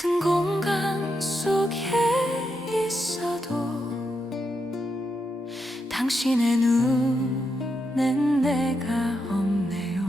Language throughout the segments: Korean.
같은 공간 속에 있어도 당신의 눈엔 내가 없네요.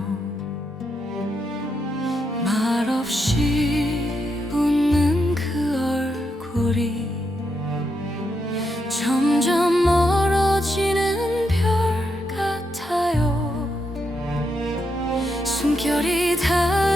말없이 웃는 그 얼굴이 점점 멀어지는 별 같아요. 숨결이 닿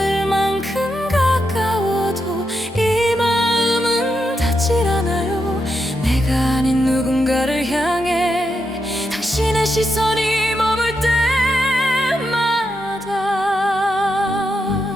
시선이 머물 때마다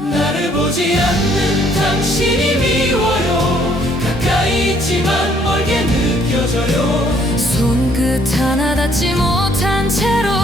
나를 보지 않는 당신이 미워요. 가까이 있지만 멀게 느껴져요. 손끝 하나 닿지 못한 채로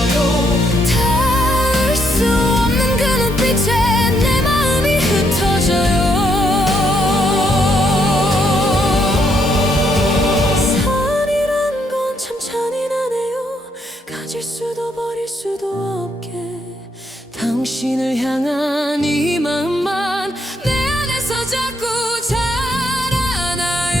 당신을 향한 이 마음만 내 안에서 자꾸 자라나요.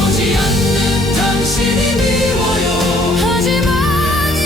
보지 않는 당신이 미워요. 하지만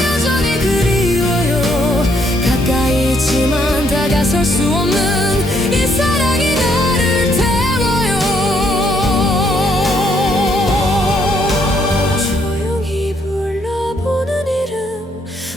여전히 그리워요. 가까이 있지만 다가설 수 없는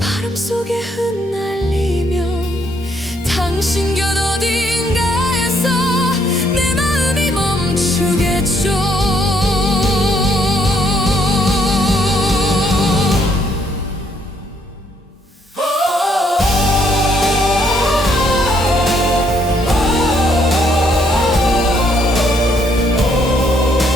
바람 속에 흩날리면 당신